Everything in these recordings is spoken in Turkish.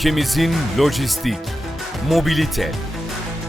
Ülkemizin lojistik, mobilite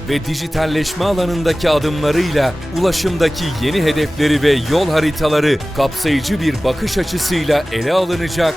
ve dijitalleşme alanındaki adımlarıyla ulaşımdaki yeni hedefleri ve yol haritaları kapsayıcı bir bakış açısıyla ele alınacak,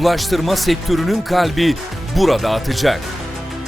ulaştırma sektörünün kalbi burada atacak.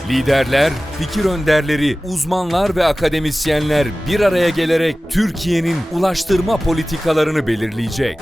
Liderler, fikir önderleri, uzmanlar ve akademisyenler bir araya gelerek Türkiye'nin ulaştırma politikalarını belirleyecek.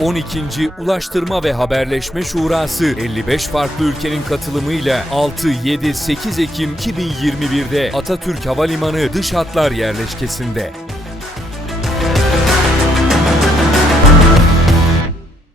12. Ulaştırma ve Haberleşme Şurası 55 farklı ülkenin katılımıyla 6, 7, 8 Ekim 2021'de Atatürk Havalimanı Dış Hatlar Yerleşkesi'nde